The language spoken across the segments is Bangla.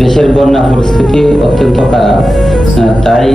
দেশের বন্যা পরিস্থিতি অত্যন্ত খারাপ। তাই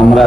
আমরা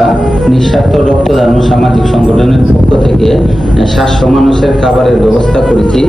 নিঃস্বার্থ রক্তদান ও সামাজিক সংগঠনের পক্ষ থেকে সাতশো মানুষের খাবারের ব্যবস্থা করেছি।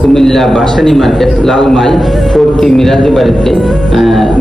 কুমিল্লা বাসানি মার্কেট, লালমাই, ফোর্টি মিরাজি বাড়িতে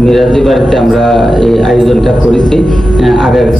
মিরাজি বাড়িতে আমরা এই আয়োজনটা করেছি।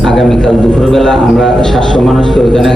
আগামীকাল দুপুরবেলা আমরা সাতশো মানুষকে ওইখানে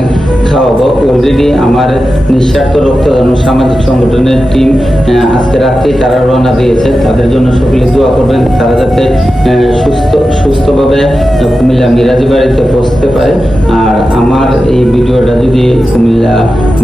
খাওয়াবো। অলরেডি আমার নিঃস্বার্থ রক্তদান ও সামাজিক সংগঠনের টিম আজকে রাত্রে তারা রওনা দিয়েছে। তাদের জন্য সকলে দোয়া করবেন তারা যাতে সুস্থ, সুস্থভাবে কুমিল্লা মিরাজি বাড়িতে পৌঁছতে পারে। আর আমার এই ভিডিওটা যদি কুমিল্লা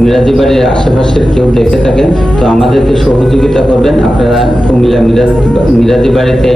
মিরাজি বাড়ির আশেপাশের কেউ দেখে থাকেন, তো আমাদেরকে সহযোগিতা করবেন। আপনারা কুমিল্লা মিরাজ, মিরাজি বাড়িতে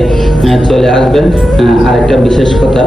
চলে আসবেন। আরেকটা বিশেষ কথা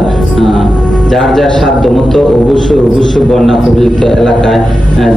যার যার সাধ্য মতো অবশ্যই অবশ্যই বন্যা কবলিত এলাকায়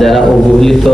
যারা অবহেলিত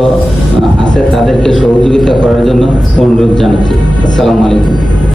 আছে তাদেরকে সহযোগিতা করার জন্য অনুরোধ জানাচ্ছি। আসসালামু আলাইকুম।